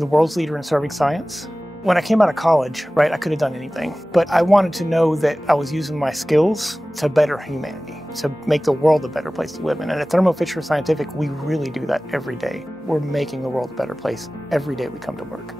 The world's leader in serving science. When I came out of college, right, I could have done anything, but I wanted to know that I was using my skills to better humanity, to make the world a better place to live in. And at Thermo Fisher Scientific, we really do that every day. We're making the world a better place every day we come to work.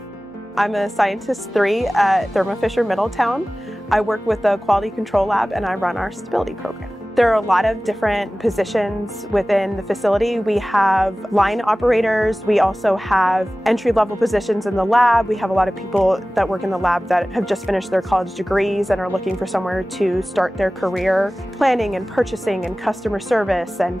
I'm a scientist three at Thermo Fisher Middletown. I work with the quality control lab and I run our stability program. There are a lot of different positions within the facility. We have line operators. We also have entry level positions in the lab. We have a lot of people that work in the lab that have just finished their college degrees and are looking for somewhere to start their career. Planning and purchasing and customer service and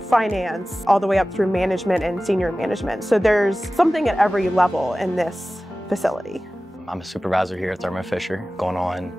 finance, all the way up through management and senior management. So there's something at every level in this facility. I'm a supervisor here at Thermo Fisher, going on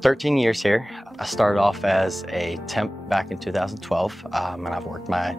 13 years here. I started off as a temp back in 2012, um, and I've worked my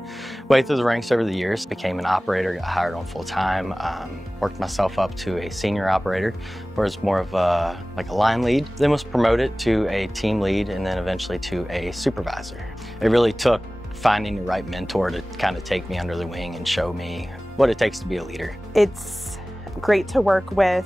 way through the ranks over the years. Became an operator, got hired on full time, um, worked myself up to a senior operator, where it's more of a, like a line lead. Then was promoted to a team lead, and then eventually to a supervisor. It really took finding the right mentor to kind of take me under the wing and show me what it takes to be a leader. It's great to work with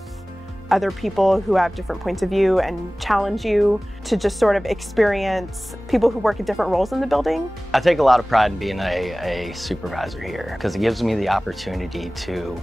other people who have different points of view and challenge you to just sort of experience people who work in different roles in the building. I take a lot of pride in being a, a supervisor here because it gives me the opportunity to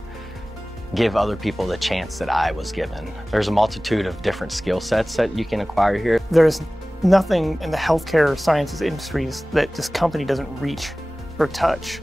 give other people the chance that I was given. There's a multitude of different skill sets that you can acquire here. There's nothing in the healthcare sciences industries that this company doesn't reach or touch.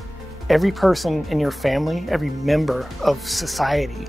Every person in your family, every member of society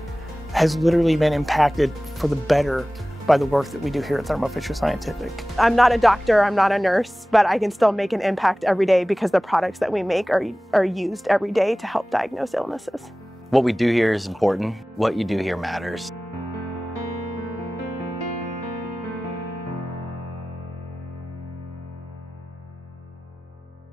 has literally been impacted for the better by the work that we do here at Thermo Fisher Scientific. I'm not a doctor, I'm not a nurse, but I can still make an impact every day because the products that we make are, are used every day to help diagnose illnesses. What we do here is important. What you do here matters.